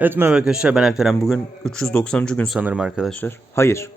Evet merhaba arkadaşlar ben Alperen. Bugün 390. gün sanırım arkadaşlar. Hayır.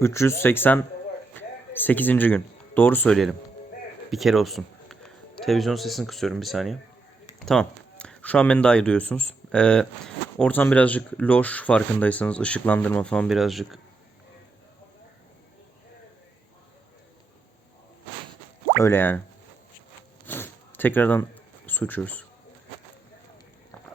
388. gün. Doğru söyleyelim. Bir kere olsun. Televizyon sesini kısıyorum bir saniye. Tamam. Şu an beni daha iyi duyuyorsunuz. Ee, ortam birazcık loş farkındaysanız ışıklandırma falan birazcık öyle yani. Tekrardan su içiyoruz.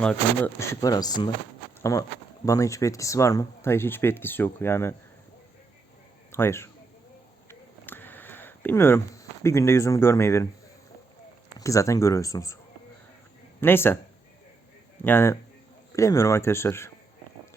Arkamda ışık var aslında. Ama bana hiçbir etkisi var mı? Hayır hiçbir etkisi yok. Yani hayır. Bilmiyorum. Bir günde yüzümü görmeyi verin. Ki zaten görüyorsunuz. Neyse. Yani bilemiyorum arkadaşlar.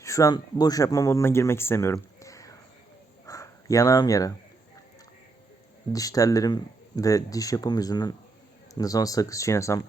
Şu an boş yapma moduna girmek istemiyorum. Yanağım yara. Diş tellerim ve diş yapım yüzünden ne zaman sakız çiğnesem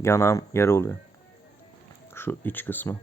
yanağım yara oluyor. Şu iç kısmı.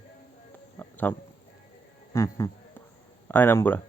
Tam. Hı hı. Aynen bura.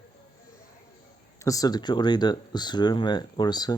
Isırdıkça orayı da ısırıyorum ve orası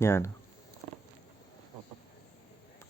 yani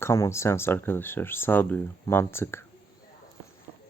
common sense arkadaşlar. Sağduyu, mantık.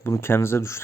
Bunu kendinize düşün.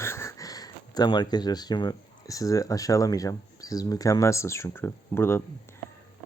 tamam arkadaşlar şimdi sizi aşağılamayacağım. Siz mükemmelsiniz çünkü. Burada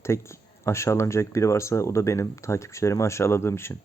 tek aşağılanacak biri varsa o da benim takipçilerimi aşağıladığım için.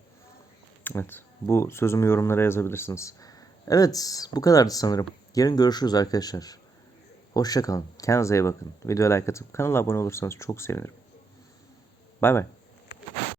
Evet. Bu sözümü yorumlara yazabilirsiniz. Evet. Bu kadardı sanırım. Yarın görüşürüz arkadaşlar. Hoşçakalın. Kendinize iyi bakın. Videoya like atıp kanala abone olursanız çok sevinirim. Bay bay.